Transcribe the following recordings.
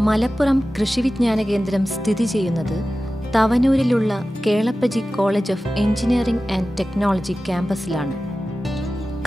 മലപ്പുറം കൃഷിവിജ്ഞാന കേന്ദ്രം സ്ഥിതി ചെയ്യുന്നത് തവനൂരിലുള്ള Kelappaji college of engineering and technology ക്യാമ്പസിലാണ്.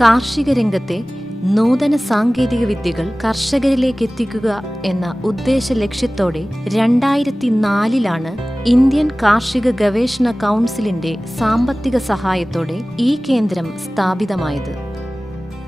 കാർഷിക രംഗത്തെ നൂതന സാങ്കേതിക വിദ്യകൾ കർഷകരിലേക്ക് എത്തിക്കുക എന്ന ഉദ്ദേശ ലക്ഷ്യത്തോടെ രണ്ടായിരത്തി നാലിലാണ് ഇന്ത്യൻ കാർഷിക ഗവേഷണ കൗൺസിലിന്റെ സാമ്പത്തിക സഹായത്തോടെ ഈ കേന്ദ്രം സ്ഥാപിതമായത്.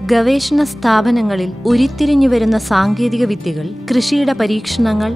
ഗവേഷണ സ്ഥാപനങ്ങളിൽ ഉരുത്തിരിഞ്ഞു വരുന്ന സാങ്കേതിക വിദ്യകൾ കൃഷിയുടെ പരീക്ഷണങ്ങൾ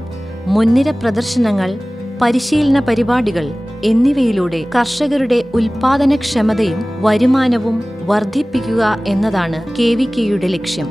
മുൻനിര പ്രദർശനങ്ങൾ പരിശീലന പരിപാടികൾ എന്നിവയിലൂടെ കർഷകരുടെ ഉൽപാദനക്ഷമതയും വരുമാനവും വർദ്ധിപ്പിക്കുക എന്നതാണ് കെ വി കെയുടെ ലക്ഷ്യം.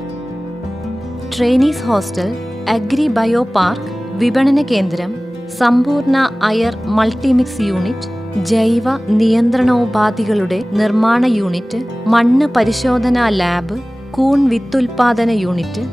Trainees hostel agri bio park വിപണന കേന്ദ്രം സമ്പൂർണ അയർ മൾട്ടിമിക്സ് യൂണിറ്റ് ജൈവ നിയന്ത്രണോപാധികളുടെ നിർമ്മാണ യൂണിറ്റ് മണ്ണ് പരിശോധനാ ലാബ് കൂൺ വിത്തുൽപാദന യൂണിറ്റ്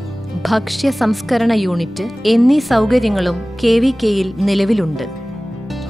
ഭക്ഷ്യ സംസ്കരണ യൂണിറ്റ് എന്നീ സൗകര്യങ്ങളും കെ വി കെയിൽ നിലവിലുണ്ട്.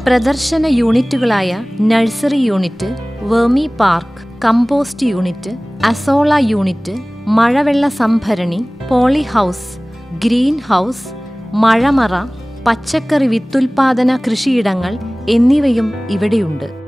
പ്രദർശന യൂണിറ്റുകളായ nursery unit vermi park compost unit azolla unit മഴവെള്ള സംഭരണി പോളി ഹൗസ് ഗ്രീൻ ഹൗസ് മഴമറ പച്ചക്കറി വിത്തുൽപാദന കൃഷിയിടങ്ങൾ എന്നിവയും ഇവിടെയുണ്ട്.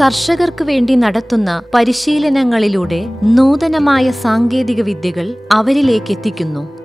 കർഷകർക്ക് വേണ്ടി നടത്തുന്ന പരിശീലനങ്ങളിലൂടെ നൂതനമായ സാങ്കേതിക വിദ്യകൾ അവരിലേക്ക് എത്തിക്കുന്നു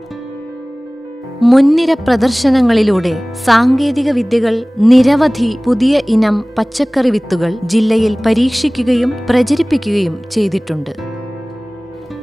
മുൻനിര പ്രദർശനങ്ങളിലൂടെ സാങ്കേതിക വിദ്യകൾ നിരവധി പുതിയ ഇനം പച്ചക്കറി വിത്തുകൾ ജില്ലയിൽ പരീക്ഷിക്കുകയും പ്രചരിപ്പിക്കുകയും ചെയ്തിട്ടുണ്ട്.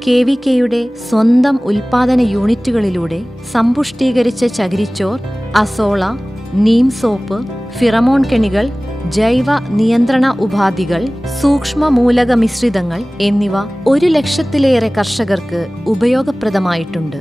കെ വി കെയുടെ സ്വന്തം ഉൽപാദന യൂണിറ്റുകളിലൂടെ സമ്പുഷ്ടീകരിച്ച ചകിരിച്ചോർ അസോള നീം സോപ്പ് ഫിറമോൺ കെണികൾ ജൈവ നിയന്ത്രണ ഉപാധികൾ സൂക്ഷ്മ മൂലക മിശ്രിതങ്ങൾ എന്നിവ ഒരു ലക്ഷത്തിലേറെ കർഷകർക്ക് ഉപയോഗപ്രദമായിട്ടുണ്ട്.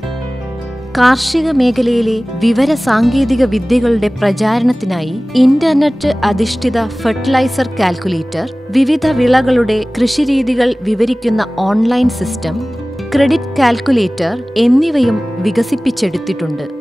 കാർഷിക മേഖലയിലെ വിവര സാങ്കേതിക വിദ്യകളുടെ പ്രചാരണത്തിനായി ഇന്റർനെറ്റ് അധിഷ്ഠിത ഫെർട്ടിലൈസർ കാൽക്കുലേറ്റർ വിവിധ വിളകളുടെ കൃഷിരീതികൾ വിവരിക്കുന്ന ഓൺലൈൻ സിസ്റ്റം ക്രെഡിറ്റ് കാൽക്കുലേറ്റർ എന്നിവയും വികസിപ്പിച്ചെടുത്തിട്ടുണ്ട്.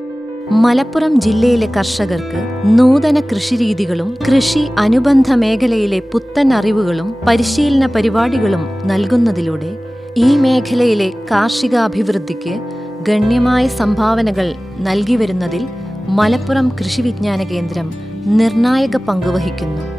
മലപ്പുറം ജില്ലയിലെ കർഷകർക്ക് നൂതന കൃഷിരീതികളും കൃഷി അനുബന്ധ മേഖലയിലെ പുത്തൻ അറിവുകളും പരിശീലന പരിപാടികളും നൽകുന്നതിലൂടെ ഈ മേഖലയിലെ കാർഷികാഭിവൃദ്ധിക്ക് ഗണ്യമായ സംഭാവനകൾ നൽകി വരുന്നതിൽ മലപ്പുറം കൃഷി വിജ്ഞാന കേന്ദ്രം നിർണായക പങ്കുവഹിക്കുന്നു